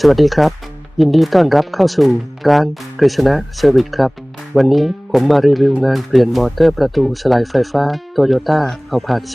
สวัสดีครับ ยินดีต้อนรับเข้าสู่ร้านกฤษณะเซอร์วิสครับ วันนี้ผมมารีวิวงานเปลี่ยนมอเตอร์ประตูสไลด์ไฟฟ้าโตโยต้าเอาผาด10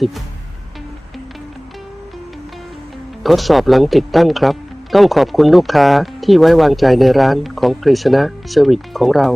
ทดสอบหลังติดตั้งครับ ต้องขอบคุณลูกค้าที่ไว้วางใจในร้านของกฤษณะเซอร์วิสของเรา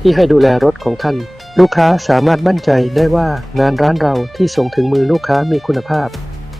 ที่ให้ดูแลรถของท่าน ลูกค้าสามารถมั่นใจได้ว่างานร้านเราที่ส่งถึงมือลูกค้ามีคุณภาพ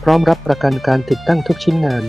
พร้อมรับประกันการติดตั้งทุกชิ้นงาน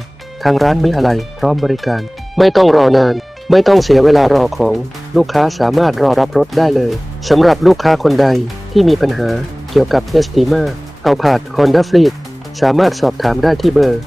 ทางร้านมีอะไรพร้อมบริการ ไม่ต้องรอนาน ไม่ต้องเสียเวลารอของ ลูกค้าสามารถรอรับรถได้เลยสำหรับลูกค้าคนใดที่มีปัญหาเกี่ยวกับ e s t i m a เอาผาด Honda Fleet สามารถสอบถามได้ที่เบอร์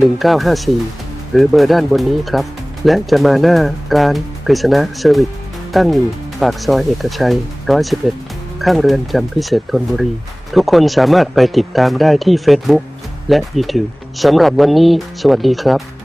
0945471954 หรือเบอร์ด้านบนนี้ครับ และจะมาหน้าร้านกฤษณะเซอร์วิสตั้งอยู่ ปากซอยเอกชัย 111 ข้างเรือนจำพิเศษธนบุรี ทุกคนสามารถไปติดตามได้ที่ Facebook และ YouTube สำหรับวันนี้ สวัสดีครับ